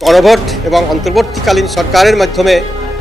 গণভোট এবং অন্তর্বর্তীকালীন সরকারের মাধ্যমে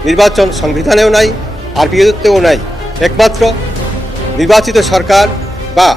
নির্বাচন সংবিধানেও নাই আরপিওতেও নাই। একমাত্র নির্বাচিত সরকার বা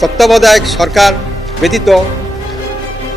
তত্ত্বাবধায়ক সরকার ব্যতীত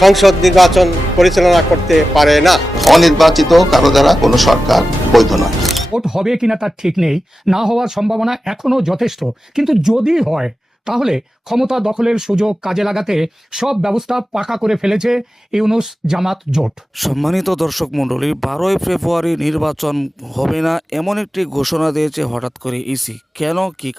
সংসদ নির্বাচন পরিচালনা করতে পারে না। অনির্বাচিত কারও দ্বারা কোনো সরকার বৈধ নয়। ভোট হবে কিনা তার ঠিক নেই না হওয়ার সম্ভাবনা এখনও যথেষ্ট। কিন্তু যদি হয় তাহলে ক্ষমতা দখলের সুযোগ কাজে লাগাতে সব ব্যবস্থা পাকা করে ফেলেছে ইউনুস জামাত জোট। সম্মানিত দর্শক মণ্ডলী, বারোই ফেব্রুয়ারি নির্বাচন হবে না এমন একটি ঘোষণা দিয়েছে হঠাৎ করে ইসি। কেন? কি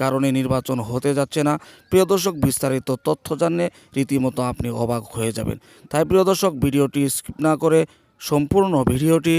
কারণে নির্বাচন হতে যাচ্ছে না? প্রিয় দর্শক, বিস্তারিত তথ্য জানলে রীতিমতো আপনি অবাক হয়ে যাবেন। তাই প্রিয় দর্শক, ভিডিওটি স্কিপ না করে সম্পূর্ণ ভিডিওটি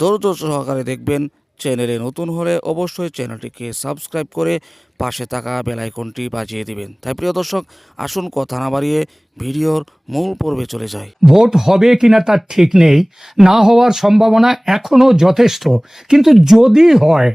ধৈর্য সহকারে দেখবেন। চ্যানেলে নতুন হলে অবশ্যই চ্যানেলটিকে সাবস্ক্রাইব করে পাশে থাকা বেলাইকনটি বাজিয়ে দিবেন। তাই প্রিয় দর্শক, আসুন কথা না বাড়িয়ে ভিডিওর মূল পর্বে চলে যায় ভোট হবে কিনা তার ঠিক নেই, না হওয়ার সম্ভাবনা এখনও যথেষ্ট। কিন্তু যদি হয়,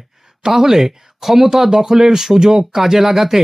তাহলে ক্ষমতা দখলের সুযোগ কাজে লাগাতে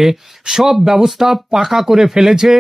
সব ব্যবস্থা পাকা করে ফেলেছে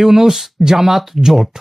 ইউনুস জামাত জোট।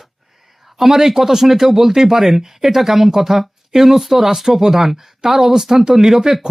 আমার এই কথা শুনে কেউ বলতেই পারেন, এটা কেমন কথা? ইউনুস তো রাষ্ট্রপ্রধান। তার অবস্থান তো নিরপেক্ষ।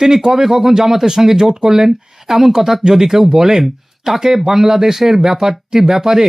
তিনি কবে কখন জামাতের সঙ্গে জোট করলেন? এমন কথা যদি কেউ বলেন, তাকে বাংলাদেশের ব্যাপারটি ব্যাপারে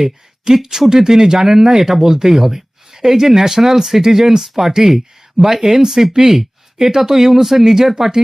কিচ্ছুটি তিনি জানেন না, এটা বলতেই হবে। এই যে ন্যাশনাল সিটিজেন্স পার্টি বা এনসিপি এটা তো ইউনুসের নিজের পার্টি।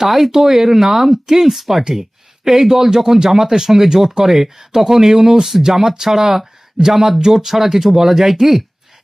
তাই তো এর নাম কিংস পার্টি এই দল যখন জামাতের সঙ্গে জোট করে, তখন ইউনুস জামাত ছাড়া, জামাত জোট ছাড়া কিছু বলা যায় কি?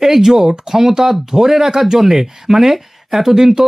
এই জোট ক্ষমতা ধরে রাখার জন্যে মানে এতদিন তো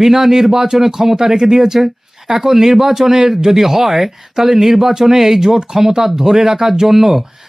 বিনা নির্বাচনে ক্ষমতা রেখে দিয়েছে। এখন নির্বাচনের যদি হয়, তাহলে নির্বাচনে এই জোট ক্ষমতা ধরে রাখার জন্য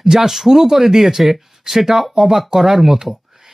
যা শুরু করে দিয়েছে, সেটা অবাক করার মতো।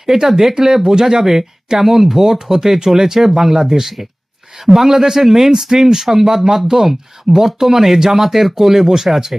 এটা দেখলে বোঝা যাবে কেমন ভোট হতে চলেছে বাংলাদেশে। বাংলাদেশের মেইন স্ট্রিম সংবাদ মাধ্যম বর্তমানে জামাতের কোলে বসে আছে।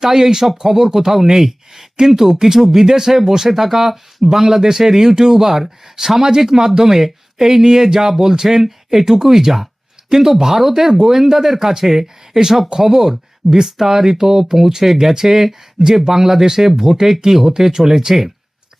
তাই এই সব খবর কোথাও নেই। কিন্তু কিছু বিদেশে বসে থাকা বাংলাদেশের ইউটিউবার সামাজিক মাধ্যমে এই নিয়ে যা বলছেন, এটুকুই যা। কিন্তু ভারতের গোয়েন্দাদের কাছে এসব খবর বিস্তারিত পৌঁছে গেছে যে বাংলাদেশে ভোটে কি হতে চলেছে।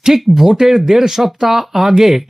ঠিক ভোটের দেড় সপ্তাহ আগে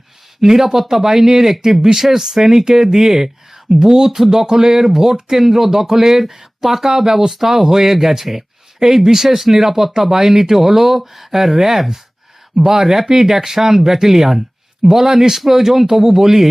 নিরাপত্তা বাহিনীর একটি বিশেষ শ্রেণীকে দিয়ে বুথ দখলের, ভোট কেন্দ্র দখলের পাকা ব্যবস্থা হয়ে গেছে। এই বিশেষ নিরাপত্তা বাহিনীটি হল র্যাব বা র্যাপিড অ্যাকশন ব্যাটালিয়ান। বলা নিষ্প্রয়োজন, তবু বলি,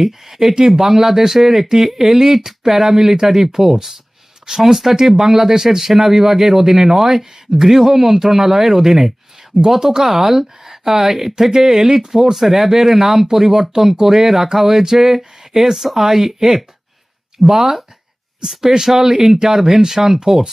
এটি বাংলাদেশের একটি এলিট প্যারামিলিটারি ফোর্স। সংস্থাটি বাংলাদেশের সেনা বিভাগের অধীনে নয়, গৃহ মন্ত্রণালয়ের অধীনে। গতকাল থেকে এলিট ফোর্স র্যাবের নাম পরিবর্তন করে রাখা হয়েছে এসআইএফ বা স্পেশাল ইন্টারভেনশন ফোর্স।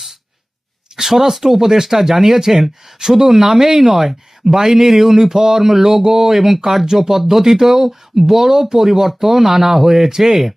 স্বরাষ্ট্র উপদেষ্টা জানিয়েছেন, শুধু নামেই নয়, বাহিনীর ইউনিফর্ম, লোগো এবং কার্যপদ্ধতিতেও বড় পরিবর্তন আনা হয়েছে।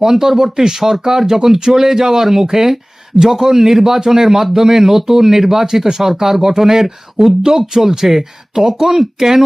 অন্তর্বর্তী সরকার যখন চলে যাওয়ার মুখে, যখন নির্বাচনের মাধ্যমে নতুন নির্বাচিত সরকার গঠনের উদ্যোগ চলছে, তখন কেন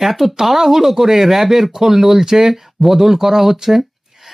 এত তাড়াহুড়ো করে র্যাবের খোল নলছে, বদল করা হচ্ছে?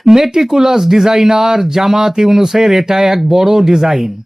মেটিকুলাস ডিজাইনার জামাত ইউনুসের এটা এক বড় ডিজাইন।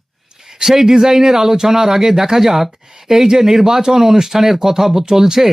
সেই ডিজাইনের আলোচনার আগে দেখা যাক এই যে নির্বাচন অনুষ্ঠানের কথা চলছে,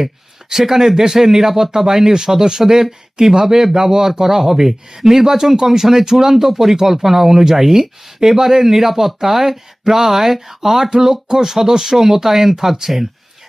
সেখানে দেশের নিরাপত্তা বাহিনীর সদস্যদের কীভাবে ব্যবহার করা হবে। নির্বাচন কমিশনের চূড়ান্ত পরিকল্পনা অনুযায়ী এবারের নিরাপত্তায় প্রায় আট লক্ষ সদস্য মোতায়েন থাকছেন।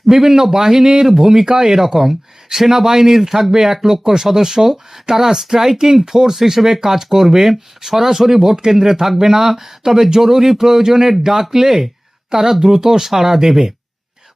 বিভিন্ন বাহিনীর ভূমিকা এরকম। সেনাবাহিনীর থাকবে এক লক্ষ সদস্য। তারা স্ট্রাইকিং ফোর্স হিসেবে কাজ করবে। সরাসরি ভোট কেন্দ্রে থাকবে না। তবে জরুরি প্রয়োজনে ডাকলে তারা দ্রুত সাড়া দেবে।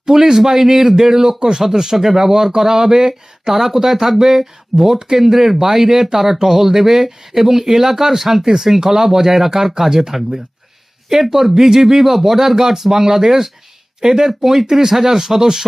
পুলিশ বাহিনীর দেড় লক্ষ সদস্যকে ব্যবহার করা হবে। তারা কোথায় থাকবে? ভোট কেন্দ্রের বাইরে তারা টহল দেবে এবং এলাকার শান্তি শৃঙ্খলা বজায় রাখার কাজে থাকবে। এরপর বিজিবি বা বর্ডার গার্ডস বাংলাদেশ এদের পঁয়ত্রিশ হাজার সদস্য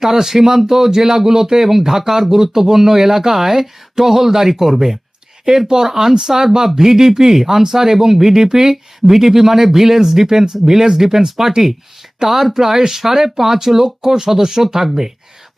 তারা সীমান্ত জেলাগুলোতে এবং ঢাকার গুরুত্বপূর্ণ এলাকায় টহলদারি করবে। এরপর আনসার বা ভিডিপি, আনসার এবং ভিডিপি ভিডিপি মানে village defence village defence party, তার প্রায় সাড়ে পাঁচ লক্ষ সদস্য থাকবে।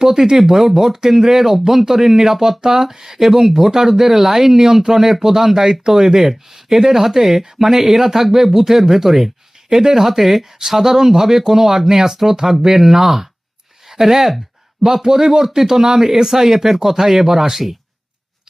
প্রতিটি ভোট কেন্দ্রের অভ্যন্তরীণ নিরাপত্তা এবং ভোটারদের লাইন নিয়ন্ত্রণের প্রধান দায়িত্ব এদের। এদের হাতে মানে এরা থাকবে বুথের ভেতরে। এদের হাতে সাধারণভাবে কোনো আগ্নেয়াস্ত্র থাকবে না। র্যাব বা পরিবর্তিত নাম এসআইএফ এর কথায় এবার আসি।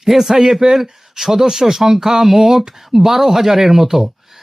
এসআইএফ এর সদস্য সংখ্যা মোট বারো হাজারের মতো।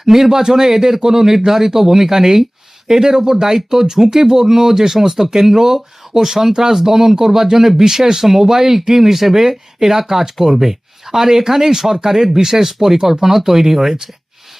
নির্বাচনে এদের কোনো নির্ধারিত ভূমিকা নেই। এদের ওপর দায়িত্ব ঝুঁকিপূর্ণ যে সমস্ত কেন্দ্র ও সন্ত্রাস দমন করবার জন্য বিশেষ মোবাইল টিম হিসেবে এরা কাজ করবে। আর এখানেই সরকারের বিশেষ পরিকল্পনা তৈরি হয়েছে।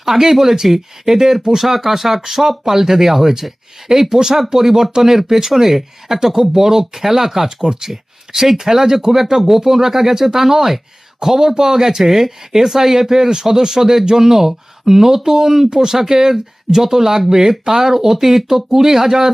আগেই বলেছি, এদের পোশাক, আশাক সব পাল্টে দেওয়া হয়েছে। এই পোশাক পরিবর্তনের পেছনে একটা খুব বড় খেলা কাজ করছে। সেই খেলা যে খুব একটা গোপন রাখা গেছে তা নয়। খবর পাওয়া গেছে এসআইএফ এর সদস্যদের জন্য নতুন পোশাকের যত লাগবে, তার অতিরিক্ত কুড়ি হাজার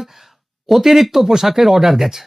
অতিরিক্ত পোশাকের অর্ডার গেছে।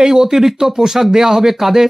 এই অতিরিক্ত পোশাক দেয়া হবে কাদের?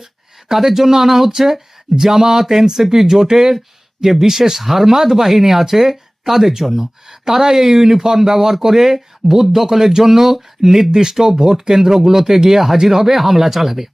কাদের জন্য আনা হচ্ছে? জামাত, এনসিপি জোটের যে বিশেষ হারমাদ বাহিনী আছে তাদের জন্য। তারা এই ইউনিফর্ম ব্যবহার করে বুথ দখলের জন্য নির্দিষ্ট ভোট কেন্দ্রগুলোতে গিয়ে হাজির হবে, হামলা চালাবে।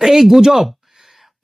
এই গুজব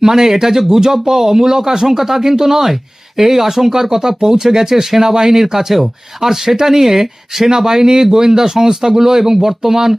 মানে এটা যে গুজব বা অমূলক আশঙ্কা তা কিন্তু নয়। এই আশঙ্কার কথা পৌঁছে গেছে সেনাবাহিনীর কাছেও। আর সেটা নিয়ে সেনাবাহিনী, গোয়েন্দা সংস্থাগুলো এবং বর্তমান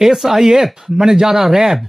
এসআইএফ মানে যারা র্যাব,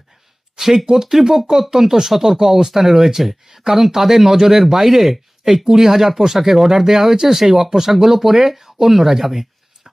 সেই কর্তৃপক্ষ অত্যন্ত সতর্ক অবস্থানে রয়েছে। কারণ তাদের নজরের বাইরে এই কুড়ি হাজার পোশাকের অর্ডার দেওয়া হয়েছে, সেই পোশাকগুলো পরে অন্যরা যাবে।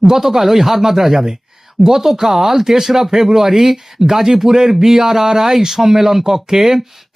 গতকাল ওই হারমাদরা যাবে। গতকাল তেসরা ফেব্রুয়ারি গাজীপুরের বিআরআরআই সম্মেলন কক্ষে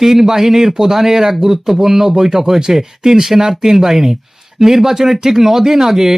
তিন বাহিনীর প্রধানের এক গুরুত্বপূর্ণ বৈঠক হয়েছে, তিন সেনার তিন বাহিনী। নির্বাচনের ঠিক দিন আগে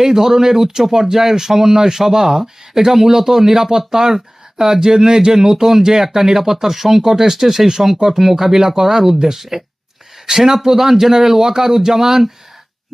এই ধরনের উচ্চ পর্যায়ের সমন্বয় সভা, এটা মূলত নিরাপত্তার জন্য যে নতুন যে একটা নিরাপত্তার সংকট এসছে, সেই সংকট মোকাবিলা করার উদ্দেশ্যে। সেনাপ্রধান জেনারেল ওয়াকারুজ্জামান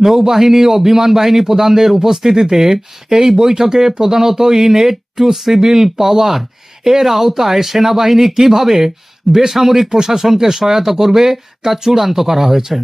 নৌবাহিনী ও বিমান বাহিনী প্রধানদের উপস্থিতিতে এই বৈঠকে প্রধানত in aid to civil power এর আওতায় সেনাবাহিনী কীভাবে বেসামরিক প্রশাসনকে সহায়তা করবে তা চূড়ান্ত করা হয়েছে।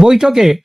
বৈঠকে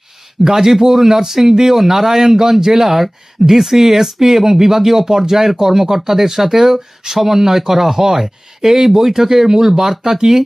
গাজীপুর, নরসিংদী ও নারায়ণগঞ্জ জেলার ডিসি, এসপি এবং বিভাগীয় পর্যায়ের কর্মকর্তাদের সাথেও সমন্বয় করা হয়। এই বৈঠকের মূল বার্তা কি?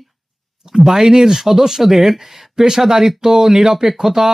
বাহিনীর সদস্যদের পেশাদারিত্ব, নিরপেক্ষতা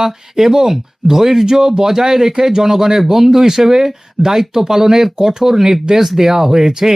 এবং ধৈর্য বজায় রেখে জনগণের বন্ধু হিসেবে দায়িত্ব পালনের কঠোর নির্দেশ দেওয়া হয়েছে।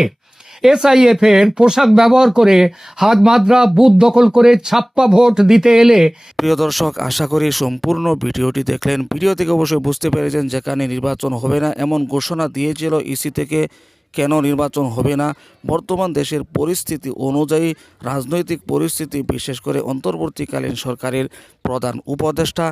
এসআইএফ এর পোশাক ব্যবহার করে হাত মাদ্রা বুথ দখল করে ছাপ্পা ভোট দিতে এলে প্রিয় দর্শক, আশা করি সম্পূর্ণ ভিডিওটি দেখলেন। ভিডিও থেকে অবশ্যই বুঝতে পেরেছেন, যেখানে নির্বাচন হবে না এমন ঘোষণা দিয়েছিল ইসি থেকে কেন নির্বাচন হবে না? বর্তমান দেশের পরিস্থিতি অনুযায়ী রাজনৈতিক পরিস্থিতি, বিশেষ করে অন্তর্বর্তীকালীন সরকারের প্রধান উপদেষ্টা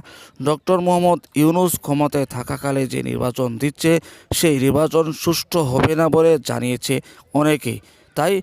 ডক্টর মোহাম্মদ ইউনুস ক্ষমতায় থাকাকালে যে নির্বাচন দিচ্ছে, সেই নির্বাচন সুষ্ঠু হবে না বলে জানিয়েছে অনেকেই। তাই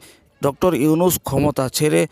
ডক্টর ইউনুস ক্ষমতা ছেড়ে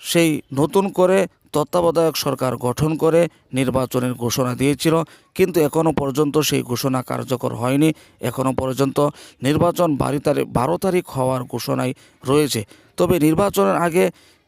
সেই নতুন করে তত্ত্বাবধায়ক সরকার গঠন করে নির্বাচনের ঘোষণা দিয়েছিল, কিন্তু এখনও পর্যন্ত সেই ঘোষণা কার্যকর হয়নি। এখনও পর্যন্ত নির্বাচন বারো তারিখ বারো তারিখ হওয়ার ঘোষণাই রয়েছে। তবে নির্বাচনের আগে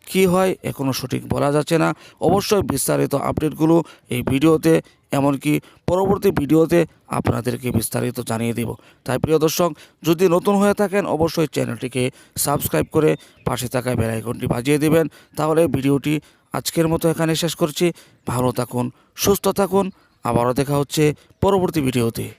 কি হয় এখনও সঠিক বলা যাচ্ছে না। অবশ্যই বিস্তারিত আপডেটগুলো এই ভিডিওতে এমনকি পরবর্তী ভিডিওতে আপনাদেরকে বিস্তারিত জানিয়ে দেব। তাই প্রিয় দর্শক, যদি নতুন হয়ে থাকেন, অবশ্যই চ্যানেলটিকে সাবস্ক্রাইব করে পাশে থাকা বেল আইকনটি বাজিয়ে দেবেন। তাহলে ভিডিওটি আজকের মতো এখানে শেষ করছি। ভালো থাকুন, সুস্থ থাকুন। আবারও দেখা হচ্ছে পরবর্তী ভিডিওতে।